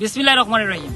বিসমিল্লাহ রহমান রহিম।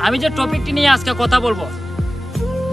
আমি যে টপিকটি নিয়ে আজকে কথা বলব,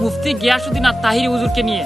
মুফতি গিয়াসুদ্দিন আর তাহিরি হুজুরকে নিয়ে।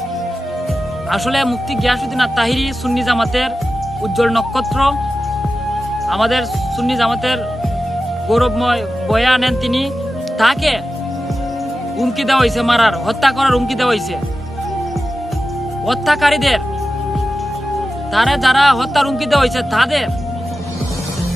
আসলে মুফতি গিয়াসুদ্দিন আর তাহিরি সুন্নি জামাতের উজ্জ্বল নক্ষত্র। আমাদের সুন্নি জামাতের গৌরবময় বয়া আনেন তিনি। তাকে হুমকি দেওয়া হয়েছে, মারার, হত্যা করার হুমকি দেওয়া হয়েছে। হত্যাকারীদের, তারা যারা হত্যার হুমকি দেওয়া হয়েছে, তাদের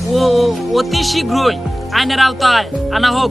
ও- অতি শীঘ্রই আইনের আওতায় আনা হোক।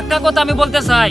একটা কথা আমি বলতে চাই,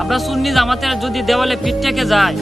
আমরা সুন্নি জামাতের যদি দেওয়ালে পিঠ থেকে যায়,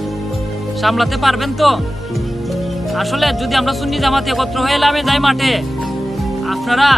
সামলাতে পারবেন তো? আসলে যদি আমরা সুন্নি জামাতে একত্র হয়ে এলে আমি যাই মাঠে, আপনারা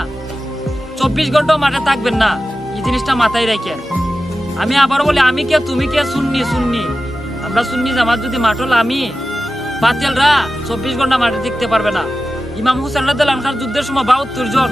চব্বিশ ঘন্টাও মাঠে থাকবেন না, এই জিনিসটা মাথায় রেখেন। আমি আবার বলি, আমি কে, তুমি কে শুননি শুননি আমরা শুননি জামাত যদি মাঠ হলো আমি বাতিলরা চব্বিশ ঘণ্টা মাঠে দেখতে পারবে না। ইমাম হুসেন যুদ্ধের সময় বাহাত্তর জন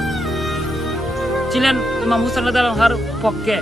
ছিলেন ইমাম হুসেন রাজার পক্ষে।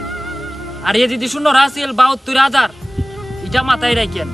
আর এ যদি শূন্য রাসিল বাহাত্তর হাজার, এটা মাথায় রাখেন।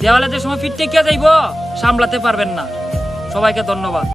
দেওয়ালে যে সময় ফিরতে কে যাইব, সামলাতে পারবেন না। সবাইকে ধন্যবাদ।